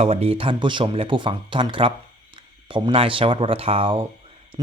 สวัสดีท่านผู้ชมและผู้ฟังทุกท่านครับ ผมนายชัยวัฒน์วรเท้า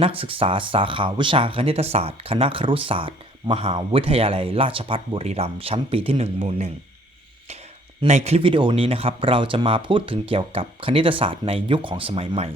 นักศึกษาสาขาวิชาคณิตศาสตร์ คณะครุศาสตร์ มหาวิทยาลัยราชภัฏบุรีรัมย์ชั้นปีที่1หมู่หนึ่งในคลิปวิดีโอนี้นะครับเราจะมาพูดถึงเกี่ยวกับคณิตศาสตร์ในยุคของสมัยใหม่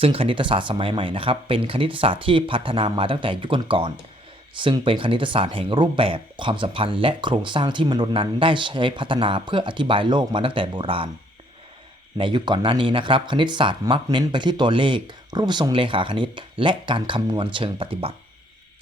ซึ่งคณิตศาสตร์สมัยใหม่นะครับเป็นคณิตศาสตร์ที่พัฒนามาตั้งแต่ยุคก่อนๆซึ่งเป็นคณิตศาสตร์แห่งรูปแบบ ความสัมพันธ์ และโครงสร้างที่มนุษย์นั้นได้ใช้พัฒนาเพื่ออธิบายโลกมาตั้งแต่โบราณ ในยุคก่อนหน้านี้นะครับ คณิตศาสตร์มักเน้นไปที่ตัวเลข รูปทรงเลขาคณิต และการคำนวณเชิงปฏิบัติ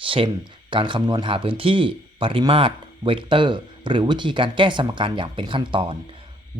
เช่น การคำนวณหาพื้นที่ ปริมาตร เวกเตอร์ หรือวิธีการแก้สมการอย่างเป็นขั้นตอน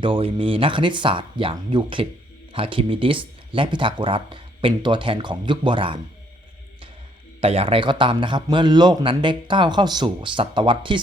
โดยมีนักคณิตศาสตร์อย่างยูคลิดฮาคิมิดิส และพิทาโกรัส เป็นตัวแทนของยุคโบราณ แต่อย่างไรก็ตามนะครับ เมื่อโลกนั้นได้ก้าวเข้าสู่ศตวรรษที่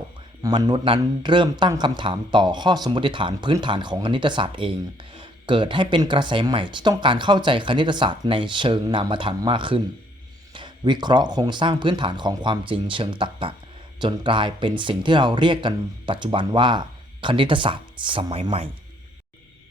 19 มนุษย์นั้นเริ่มตั้งคำถามต่อข้อสมมติฐานพื้นฐานของคณิตศาสตร์เอง เกิดให้เป็นกระแสใหม่ที่ต้องการเข้าใจคณิตศาสตร์ในเชิงนามธรรมมากขึ้น วิเคราะห์โครงสร้างพื้นฐานของความจริงเชิงตรรกะ จนกลายเป็นสิ่งที่เราเรียกกันปัจจุบันว่า คณิตศาสตร์ สมัยใหม่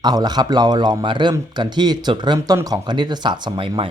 เอาละครับเราลองมาเริ่มกันที่จุดเริ่มต้นของคณิตศาสตร์สมัยใหม่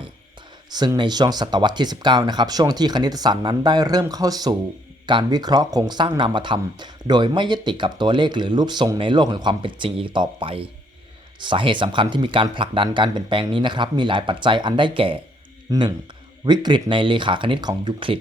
ซึ่งในช่วงศตวรรษที่ 19 นะครับ ช่วงที่คณิตศาสตร์นั้นได้เริ่มเข้าสู่ การวิเคราะห์โครงสร้างนามธรรม โดยไม่ยึดติดกับตัวเลขหรือรูปทรงในโลกแห่งความเป็นจริงอีกต่อไป สาเหตุสำคัญที่มีการผลักดันการเปลี่ยนแปลงนี้นะครับ มีหลายปัจจัยอันได้แก่ 1. วิกฤตในเลขาคณิตของยูคลิด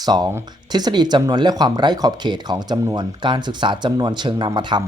2. ทฤษฎีจำนวนและความไร้ขอบเขตของจำนวน การศึกษาจำนวนเชิงนามธรรม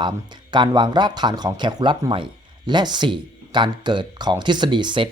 3. การวางรากฐานของแคลคูลัสใหม่ และ 4. การเกิดของทฤษฎีเซต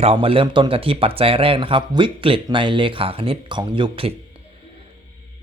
เรามาเริ่มต้นกันที่ปัจจัยแรกนะครับ วิกฤตในเลขาคณิตของยูคลิด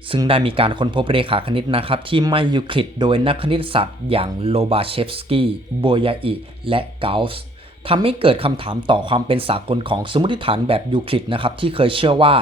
ซึ่งได้มีการค้นพบเลขาคณิตนะครับที่ไม่ยูคลิดโดยนักคณิตศาสตร์อย่างโลบาเชฟสกี้โบยาอิและเกาส์ทำให้เกิดคำถามต่อความเป็นสากลของสมมติฐานแบบยูคลิดนะครับที่เคยเชื่อว่า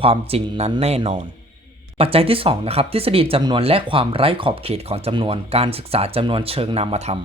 ความจริงนั้นแน่นอน ปัจจัยที่2นะครับทฤษฎีจำนวนและความไร้ขอบเขตของจำนวน การศึกษาจำนวนเชิงนามธรรม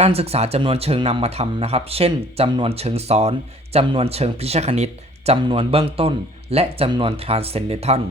การศึกษาจำนวนเชิงนามธรรมนะครับ เช่นจำนวนเชิงซ้อนจำนวนเชิงพิชคณิตจำนวนเบื้องต้น และจำนวน transcendental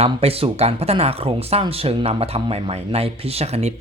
นำไปสู่การพัฒนาโครงสร้างเชิงนามธรรมใหม่ ๆ ในพิชคณิต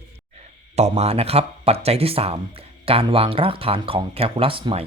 ต่อมานะครับ ปัจจัยที่ 3 การวางรากฐานของแคลคูลัสใหม่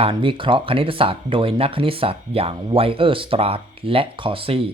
การวิเคราะห์คณิตศาสตร์โดยนักคณิตศาสตร์อย่างไวเออร์สตราทและคอซี่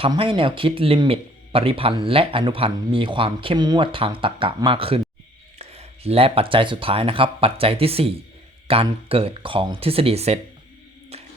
ทำให้แนวคิดลิมิต ปริพันธ์และอนุพันธ์มีความเข้มงวดทางตรรกะมากขึ้น และปัจจัยสุดท้ายนะครับ ปัจจัยที่ 4 การเกิดของทฤษฎีเซต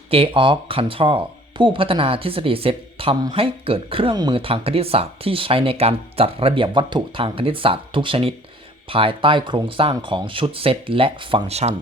เกอร์กคันทรอผู้พัฒนาทฤษฎีเซต ทำให้เกิดเครื่องมือทางคณิตศาสตร์ที่ใช้ในการจัดระเบียบวัตถุทางคณิตศาสตร์ทุกชนิด ภายใต้โครงสร้างของชุดเซตและฟังก์ชัน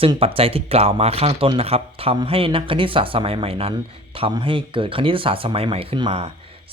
ซึ่งปัจจัยที่กล่าวมาข้างต้นนะครับทำให้นักคณิตศาสตร์สมัยใหม่นั้นทำให้เกิดคณิตศาสตร์สมัยใหม่ขึ้นมา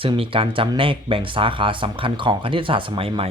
ซึ่งมีการจำแนกแบ่งสาขาสำคัญของคณิตศาสตร์สมัยใหม่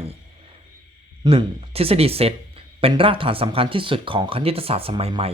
1. ทฤษฎีเซตเป็นรากฐานสำคัญที่สุดของคณิตศาสตร์สมัยใหม่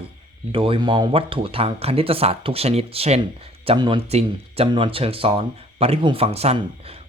โดยมองวัตถุทางคณิตศาสตร์ทุกชนิด เช่น จำนวนจริงจำนวนเชิงซ้อน ปริภูมิฟังก์ชัน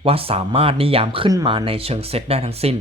ว่าสามารถนิยามขึ้นมาในเชิงเซตได้ทั้งสิ้น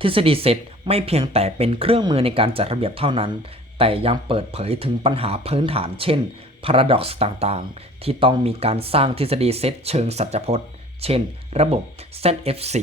ทฤษฎีเซตไม่เพียงแต่เป็นเครื่องมือในการจัดระเบียบเท่านั้น แต่ยังเปิดเผยถึงปัญหาพื้นฐาน เช่น paradox ต่างๆ ที่ต้องมีการสร้างทฤษฎีเซตเชิงสัจพจน์ เช่น ระบบ ZFC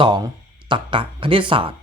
2. ตรรกะคณิตศาสตร์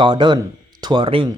กอร์เดนทัวริง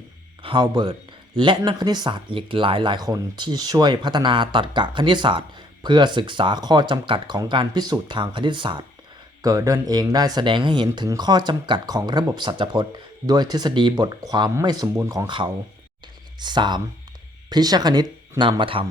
ฮาวเบิร์ต และนักคณิตศาสตร์อีกหลายหลายคนที่ช่วยพัฒนาตรรกะคณิตศาสตร์ เพื่อศึกษาข้อจำกัดของการพิสูจน์ทางคณิตศาสตร์ เกิร์เดินเองได้แสดงให้เห็นถึงข้อจำกัดของระบบสัจพจน์ด้วยทฤษฎีบทความไม่สมบูรณ์ของเขา 3. พิชคณิตนามธรรม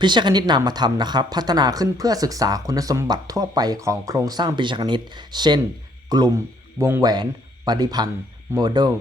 พิชคณิตนามธรรมนะครับพัฒนาขึ้นเพื่อศึกษาคุณสมบัติทั่วไปของโครงสร้างพิชคณิต เช่น กลุ่ม วงแหวน ปฏิพันธ์ โมเดล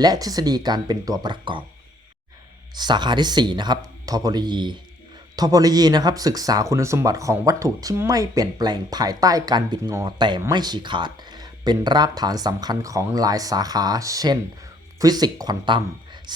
และทฤษฎีการเป็นตัวประกอบ สาขาที่ 4 นะครับทอโพโลยีทอโพโลยีนะครับศึกษาคุณสมบัติของวัตถุที่ไม่เปลี่ยนแปลงภายใต้การบิดงอแต่ไม่ฉีกขาด เป็นรากฐานสำคัญของหลายสาขา เช่น ฟิสิกส์ควอนตัม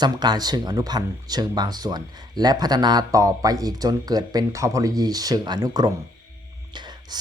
สมการเชิงอนุพันธ์เชิงบางส่วน และพัฒนาต่อไปอีกจนเกิดเป็นทอโพโลยีเชิงอนุกรม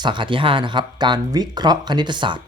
สาขาที่ 5 นะครับ การวิเคราะห์คณิตศาสตร์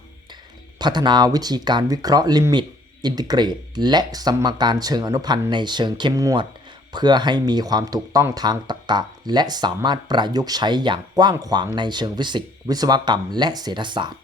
พัฒนาวิธีการวิเคราะห์ลิมิต อินทิเกรต และสมการเชิงอนุพันธ์ในเชิงเข้มงวด เพื่อให้มีความถูกต้องทางตรรกะ และสามารถประยุกต์ใช้อย่างกว้างขวางในเชิงฟิสิกส์วิศวกรรม และเศรษฐศาสตร์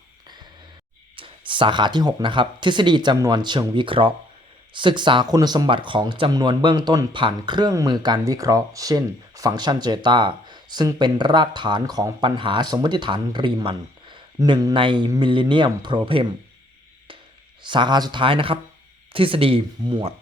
สาขาที่ 6 นะครับ ทฤษฎีจำนวนเชิงวิเคราะห์ ศึกษาคุณสมบัติของจำนวนเบื้องต้นผ่านเครื่องมือการวิเคราะห์ เช่น ฟังก์ชันเจตาซึ่งเป็นรากฐานของปัญหาสมมติฐานรีมันหนึ่งในมิลเลนเนียมโปรเพมสาขาสุดท้ายนะครับ ทฤษฎีหมวด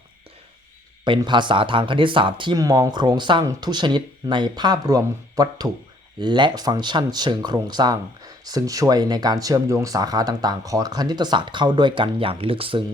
เป็นภาษาทางคณิตศาสตร์ที่มองโครงสร้างทุกชนิดในภาพรวมวัตถุ และฟังก์ชันเชิงโครงสร้าง ซึ่งช่วยในการเชื่อมโยงสาขาต่างๆ ของคณิตศาสตร์เข้าด้วยกันอย่างลึกซึ้ง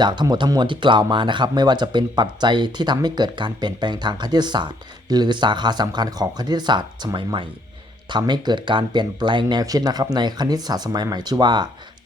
จากทั้งหมดทั้งมวลที่กล่าวมานะครับ ไม่ว่าจะเป็นปัจจัยที่ทำให้เกิดการเปลี่ยนแปลงทางคณิตศาสตร์ หรือสาขาสำคัญของคณิตศาสตร์สมัยใหม่ทำให้เกิดการเปลี่ยนแปลงแนวคิดนะครับในคณิตศาสตร์สมัยใหม่ที่ว่า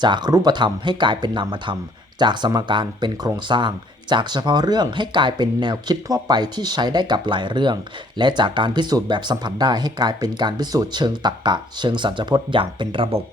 จากรูปธรรมให้กลายเป็นนามธรรม จากสมการเป็นโครงสร้าง จากเฉพาะเรื่องให้กลายเป็นแนวคิดทั่วไปที่ใช้ได้กับหลายเรื่อง และจากการพิสูจน์แบบสัมผัสได้ให้กลายเป็นการพิสูจน์เชิงตรรกะเชิงสัจพจน์อย่างเป็นระบบ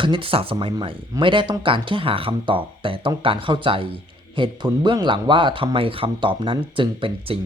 คณิตศาสตร์สมัยใหม่ ไม่ได้ต้องการแค่หาคำตอบ แต่ต้องการเข้าใจ เหตุผลเบื้องหลังว่าทำไมคำตอบนั้นจึงเป็นจริง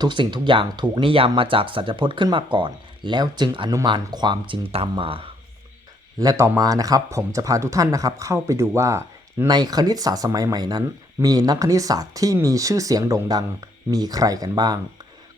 ทุกสิ่งทุกอย่างถูกนิยามมาจากสัจพจน์ขึ้นมาก่อน แล้วจึงอนุมานความจริงตามมา และต่อมานะครับผมจะพาทุกท่านนะครับเข้าไปดูว่า ในคณิตศาสตร์สมัยใหม่นั้น มีนักคณิตศาสตร์ที่มีชื่อเสียงโด่งดังมีใครกันบ้าง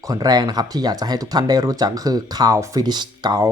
คนแรกนะครับที่อยากจะให้ทุกท่านได้รู้จักก็คือคาร์ลฟิดิชเกล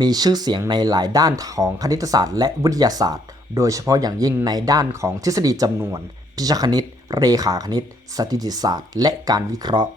มีชื่อเสียงในหลายด้านของคณิตศาสตร์และวิทยาศาสตร์ โดยเฉพาะอย่างยิ่งในด้านของทฤษฎีจำนวน พิชคณิต เรขาคณิต สถิติศาสตร์ และการวิเคราะห์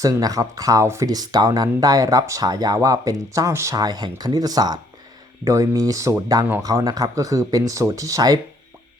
ซึ่งนะครับคาร์ลฟิดิชเกลนั้นได้รับฉายาว่าเป็นเจ้าชายแห่งคณิตศาสตร์ โดยมีสูตรดังของเขานะครับก็คือเป็นสูตรที่ใช้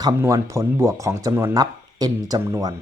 คำนวณผลบวกของจำนวนนับ n จำนวน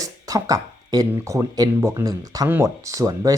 s เท่ากับ n คูณ n บวก 1 ทั้งหมดส่วนด้วย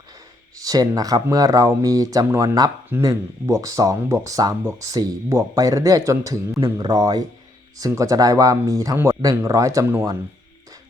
2 เช่นนะครับ เมื่อเรามีจำนวนนับ 1 บวก 2 บวก 3 บวก 4 บวกไปเรื่อยๆจนถึง 100 ซึ่งก็จะได้ว่ามีทั้งหมด 100จำนวน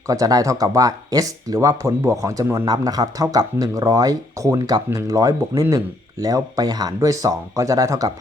ก็จะได้เท่ากับว่า s หรือว่าผลบวกของจำนวนนับนะครับ เท่ากับ 100 คูณกับ 100 บวกด้วย1 แล้วไปหารด้วย 2 ก็จะได้เท่ากับ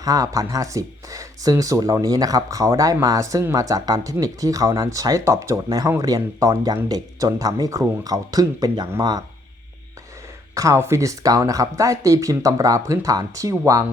5,050 ซึ่งสูตรเหล่านี้นะครับเขาได้มาซึ่งมาจากการเทคนิคที่เขานั้นใช้ตอบโจทย์ในห้องเรียนตอนยังเด็ก จนทำให้ครูของเขาทึ่งเป็นอย่างมากคาร์ลฟิดิสเกลนะครับได้ตีพิมพ์ตำราพื้นฐานที่วาง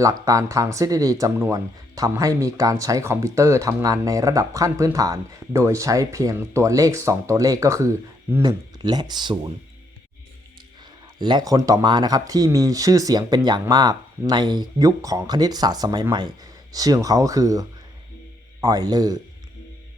หลักการทางทฤษฎีจำนวนทำให้มีการใช้คอมพิวเตอร์ทำงานในระดับขั้นพื้นฐาน โดยใช้เพียงตัวเลข 2 ตัวเลขก็คือ 1 และ 0 และคนต่อมานะครับที่มีชื่อเสียงเป็นอย่างมากในยุคของคณิตศาสตร์สมัยใหม่ ชื่อของเขาคือออยเลอร์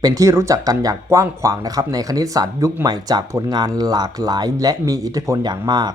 เป็นที่รู้จักกันอย่างกว้างขวางนะครับในคณิตศาสตร์ยุคใหม่จากผลงานหลากหลาย และมีอิทธิพลอย่างมาก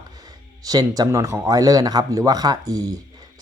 เช่นจำนวนของออยเลอร์นะครับหรือว่าค่า e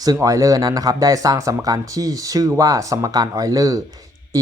ซึ่งออยเลอร์นั้นนะครับได้สร้างสมการที่ชื่อว่าสมการออยเลอร์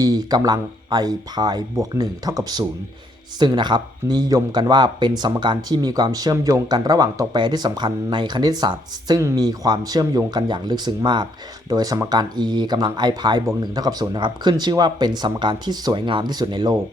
e กำลัง i พายบวก1เท่ากับ 0 ซึ่งนะครับนิยมกันว่าเป็นสมการที่มีความเชื่อมโยงกันระหว่างตัวแปรที่สำคัญในคณิตศาสตร์ ซึ่งมีความเชื่อมโยงกันอย่างลึกซึ้งมาก โดยสมการ e กำลัง i พายบวก1เท่ากับ0นะครับขึ้นชื่อว่าเป็นสมการที่สวยงามที่สุดในโลก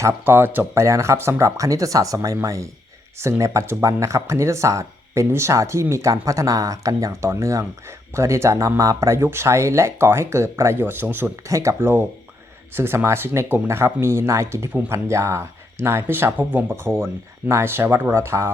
ครับก็จบไปแล้วนะครับสำหรับคณิตศาสตร์สมัยใหม่ ซึ่งในปัจจุบันนะครับคณิตศาสตร์เป็นวิชาที่มีการพัฒนากันอย่างต่อเนื่อง เพื่อที่จะนำมาประยุกต์ใช้และก่อให้เกิดประโยชน์สูงสุดให้กับโลก ซึ่งสมาชิกในกลุ่มนะครับมีนายกิติภูมิพัญญานายพิชาภพวงศ์ประโคน นายชัยวัฒน์วรเท้า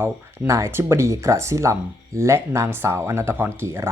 นายทิบดีกระซิลำและนางสาวอนันตพรกิร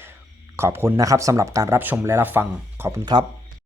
ำขอบคุณนะครับสำหรับการรับชมและรับฟังขอบคุณครับ